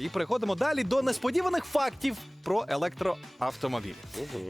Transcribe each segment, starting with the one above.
І переходимо далі до несподіваних фактів про електроавтомобілі.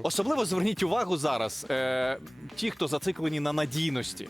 Особливо зверніть увагу зараз, е, ті, хто зациклені на надійності.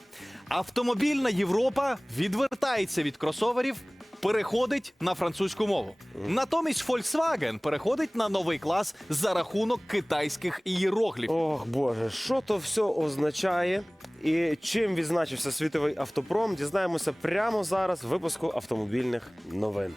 Автомобільна Європа відвертається від кросоверів, переходить на французьку мову. Натомість Volkswagen переходить на новий клас за рахунок китайських ієрогліфів. Ох, Боже, що то все означає і чим відзначився світовий автопром, дізнаємося прямо зараз в випуску автомобільних новин.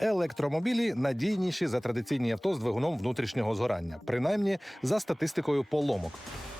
Електромобілі надійніші за традиційні авто з двигуном внутрішнього згорання, принаймні за статистикою поломок.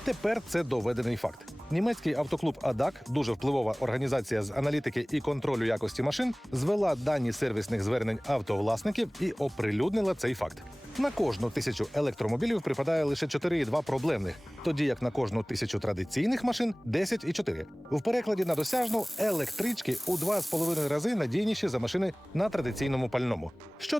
Тепер це доведений факт. Німецький автоклуб АДАК, дуже впливова організація з аналітики і контролю якості машин, звела дані сервісних звернень автовласників і оприлюднила цей факт. На кожну тисячу електромобілів припадає лише 4,2 проблемних, тоді як на кожну тисячу традиційних машин 10,4. В перекладі на досяжну електрички у 2,5 рази надійніші за машини на традиційному пальному, що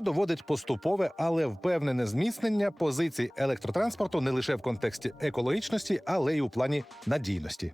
доводить поступове, але впевнене зміцнення позицій електротранспорту не лише в контексті екологічності, але й у плані надійності.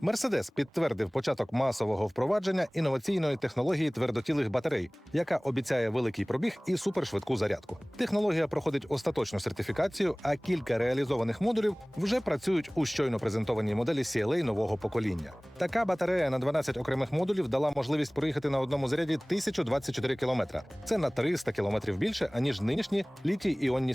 Мерседес підтвердив початок масового впровадження інноваційної технології твердотілих батарей, яка обіцяє великий пробіг і супершвидку зарядку. Технологія проходить остаточну сертифікацію, а кілька реалізованих модулів вже працюють у щойно презентованій моделі CLA нового покоління. Така батарея на 12 окремих модулів дала можливість проїхати на одному заряді 1024 кілометра. Це на 300 кілометрів більше аніж нинішні літій іонні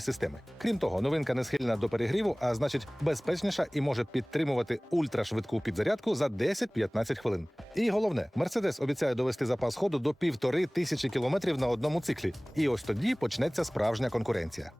системи. Крім того, новинка не схильна до перегріву, а значить безпечніша і може підтримувати ультрашвидку підзарядку за 10-15 хвилин. І головне, Мерседес обіцяє довести запас ходу до півтори тисячі кілометрів на одному циклі. І ось тоді почнеться справжня конкуренція.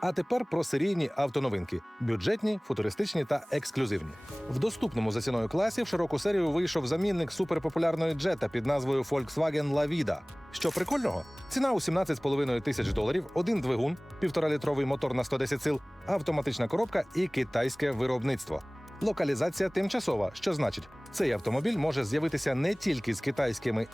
А тепер про серійні автоновинки: бюджетні, футуристичні та ексклюзивні. В доступному за ціною класі в широку серію вийшов замінник суперпопулярної джета під назвою Volkswagen La Vida. Що прикольного? Ціна у 17,5 тисяч доларів, один двигун, півторалітровий мотор на 110 сил, автоматична коробка і китайське виробництво. Локалізація тимчасова, що значить, цей автомобіль може з'явитися не тільки з китайськими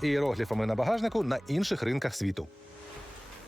іерогліфами на багажнику на інших ринках світу.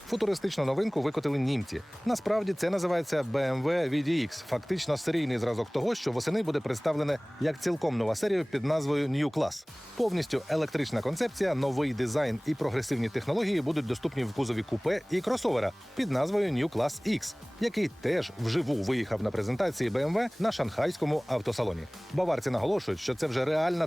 Футуристичну новинку викотили німці. Насправді це називається BMW VDX, фактично серійний зразок того, що восени буде представлене як цілком нова серія під назвою New Class. Повністю електрична концепція, новий дизайн і прогресивні технології будуть доступні в кузові купе і кросовера під назвою New Class X, який теж вживу виїхав на презентації BMW на шанхайському автосалоні. Баварці наголошують, що це вже реальна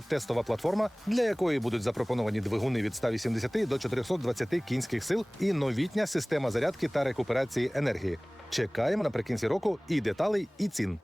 тестова платформа, для якої будуть запропоновані двигуни від 180 до 420 кінських сил і новітня система зарядки та рекуперації енергії. Чекаємо наприкінці року і деталей, і цін.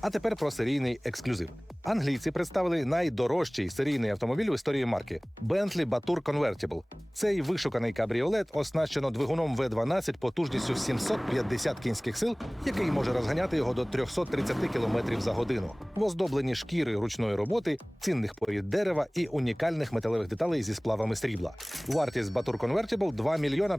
А тепер про серійний ексклюзив. Англійці представили найдорожчий серійний автомобіль в історії марки Bentley Batur Convertible. Цей вишуканий кабріолет оснащено двигуном V12 потужністю 750 кінських сил, який може розганяти його до 330 км за годину. В оздобленні шкіри ручної роботи, цінних порід дерева і унікальних металевих деталей зі сплавами срібла. Вартість Batur Convertible – 2 мільйона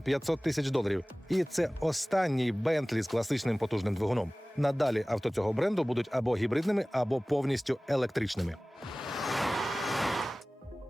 500 тисяч доларів. І це останній Bentley з класичним потужним двигуном. Надалі авто цього бренду будуть або гібридними, або повністю електричними.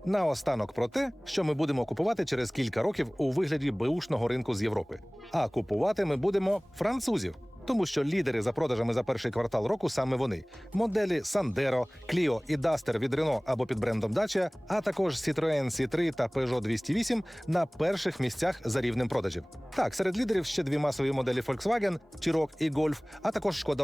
Наостанок про те, що ми будемо купувати через кілька років у вигляді беушного ринку з Європи. А купувати ми будемо французів. Тому що лідери за продажами за перший квартал року саме вони: моделі Sandero, Clio і Duster від Renault або під брендом Dacia, а також Citroën C3 та Peugeot 208 на перших місцях за рівнем продажів. Так, серед лідерів ще дві масові моделі Volkswagen, T-Roc і Golf, а також Шкода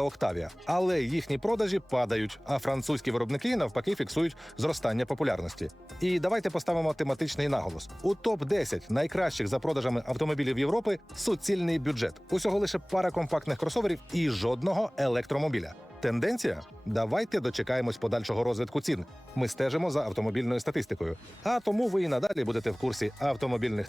Octavia. Але їхні продажі падають, а французькі виробники навпаки фіксують зростання популярності. І давайте поставимо тематичний наголос: у топ 10 найкращих за продажами автомобілів Європи суцільний бюджет. Усього лише пара компактних кросоверів і жодного електромобіля. Тенденція? Давайте дочекаємось подальшого розвитку цін. Ми стежимо за автомобільною статистикою. А тому ви і надалі будете в курсі автомобільних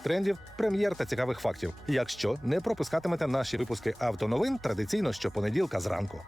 трендів, прем'єр та цікавих фактів. Якщо не пропускатимете наші випуски автоновин традиційно щопонеділка зранку.